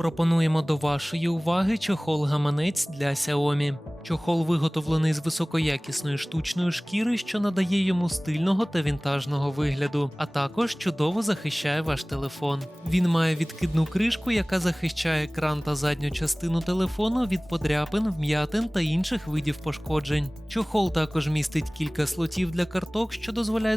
Пропонуємо до вашої уваги чохол-гаманець для Xiaomi. Чохол виготовлений з високоякісної штучної шкіри, що надає йому стильного та вінтажного вигляду, а також чудово захищає ваш телефон. Він має відкидну кришку, яка захищає екран та задню частину телефону від подряпин, вм'ятин та інших видів пошкоджень. Чохол також містить кілька слотів для карток, що дозволяє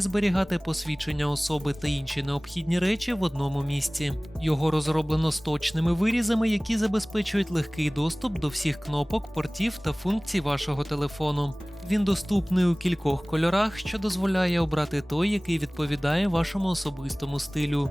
зберігати посвідчення особи та інші необхідні речі в одному місці. Його розроблено з точними вирізами, які забезпечують легкий доступ до всіх кнопок, портів та функцій вашого телефону. Він доступний у кількох кольорах, що дозволяє обрати той, який відповідає вашому особистому стилю.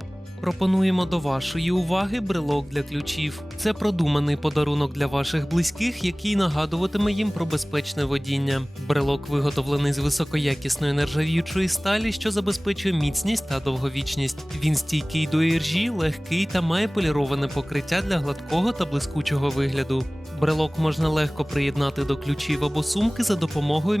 Пропонуємо до вашої уваги брелок для ключів. Це продуманий подарунок для ваших близьких, який нагадуватиме їм про безпечне водіння. Брелок виготовлений з високоякісної нержавіючої сталі, що забезпечує міцність та довговічність. Він стійкий до іржі, легкий та має поліроване покриття для гладкого та блискучого вигляду. Брелок можна легко приєднати до ключів або сумки за допомогою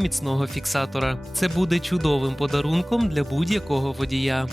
міцного фіксатора. Це буде чудовим подарунком для будь-якого водія.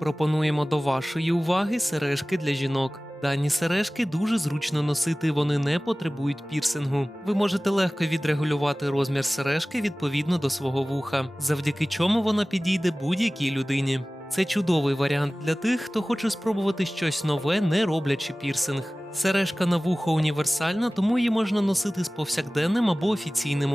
Пропонуємо до вашої уваги сережки для жінок. Дані сережки дуже зручно носити, вони не потребують пірсингу. Ви можете легко відрегулювати розмір сережки відповідно до свого вуха, завдяки чому вона підійде будь-якій людині. Це чудовий варіант для тих, хто хоче спробувати щось нове, не роблячи пірсинг. Сережка на вухо універсальна, тому її можна носити з повсякденним або офіційним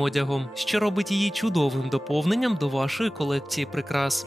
одягом, що робить її чудовим доповненням до вашої колекції прикрас.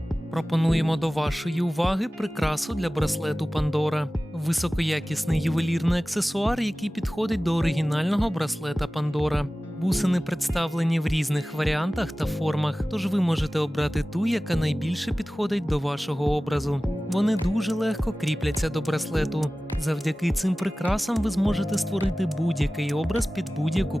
Пропонуємо до вашої уваги прикрасу для браслету Пандора. Високоякісний ювелірний аксесуар, який підходить до оригінального браслета Пандора. Бусини представлені в різних варіантах та формах, тож ви можете обрати ту, яка найбільше підходить до вашого образу. Вони дуже легко кріпляться до браслету. Завдяки цим прикрасам ви зможете створити будь-який образ під будь-яку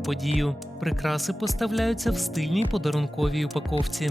подію. Прикраси поставляються в стильній подарунковій упаковці.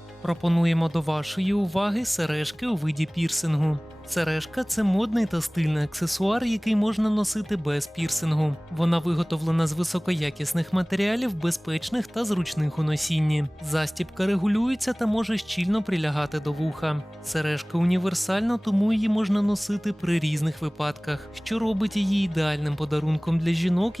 Пропонуємо до вашої уваги сережки у виді пірсингу. Сережка це модний та стильний аксесуар, який можна носити без пірсингу. Вона виготовлена з високоякісних матеріалів, безпечних та зручних у носінні. Застібка регулюється та може щільно прилягати до вуха. Сережка універсальна, тому її можна носити при різних випадках, що робить її ідеальним подарунком для жінок,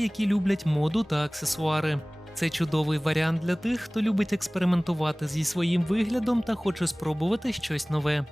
які люблять моду та аксесуари. Це чудовий варіант для тих, хто любить експериментувати зі своїм виглядом та хоче спробувати щось нове.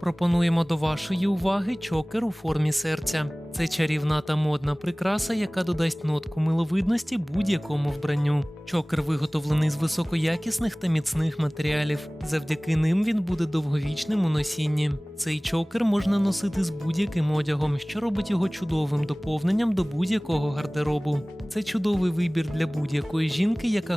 Пропонуємо до вашої уваги чокер у формі серця. Це чарівна та модна прикраса, яка додасть нотку миловидності будь-якому вбранню. Чокер виготовлений з високоякісних та міцних матеріалів. Завдяки ним він буде довговічним у носінні. Цей чокер можна носити з будь-яким одягом, що робить його чудовим доповненням до будь-якого гардеробу. Це чудовий вибір для будь-якої жінки, яка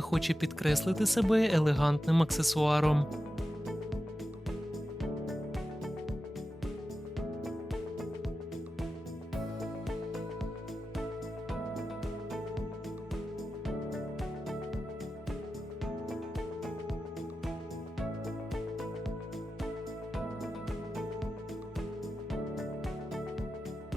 хоче підкреслити себе елегантним аксесуаром.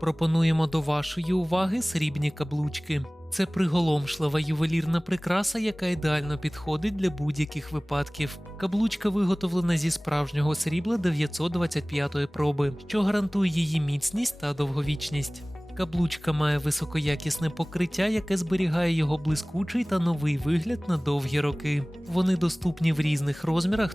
Пропонуємо до вашої уваги срібні каблучки. Це приголомшлива ювелірна прикраса, яка ідеально підходить для будь-яких випадків. Каблучка виготовлена зі справжнього срібла 925 проби, що гарантує її міцність та довговічність. Каблучка має високоякісне покриття, яке зберігає його блискучий та новий вигляд на довгі роки. Вони доступні в різних розмірах,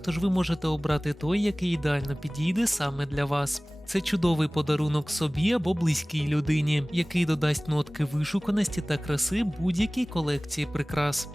тож ви можете обрати той, який ідеально підійде саме для вас. Це чудовий подарунок собі або близькій людині, який додасть нотки вишуканості та краси будь-якій колекції прикрас.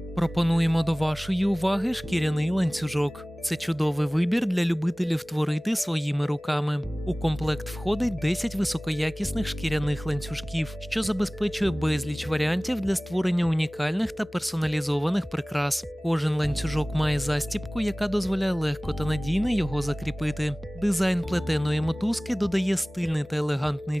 Пропонуємо до вашої уваги шкіряний ланцюжок. Це чудовий вибір для любителів творити своїми руками. У комплект входить 10 високоякісних шкіряних ланцюжків, що забезпечує безліч варіантів для створення унікальних та персоналізованих прикрас. Кожен ланцюжок має застіпку, яка дозволяє легко та надійно його закріпити. Дизайн плетеної мотузки додає стильний та елегантний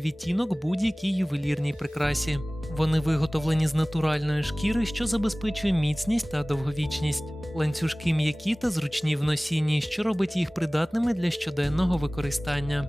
відтінок будь-якій ювелірній прикрасі. Вони виготовлені з натуральної шкіри, що забезпечує міцність та довговічність. Ланцюжки м'які та зручні в носінні, що робить їх придатними для щоденного використання.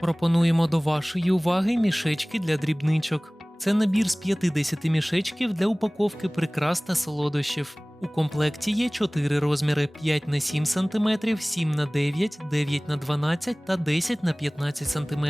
Пропонуємо до вашої уваги мішечки для дрібничок. Це набір з 50 мішечків для упаковки прикрас та солодощів. У комплекті є 4 розміри: 5 на 7 см, 7 на 9, 9 на 12 та 10 на 15 см.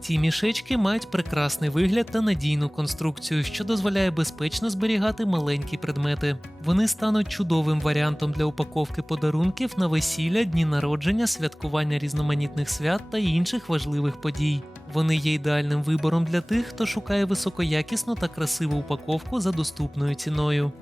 Ці мішечки мають прекрасний вигляд та надійну конструкцію, що дозволяє безпечно зберігати маленькі предмети. Вони стануть чудовим варіантом для упаковки подарунків на весілля, дні народження, святкування різноманітних свят та інших важливих подій. Вони є ідеальним вибором для тих, хто шукає високоякісну та красиву упаковку за доступною ціною.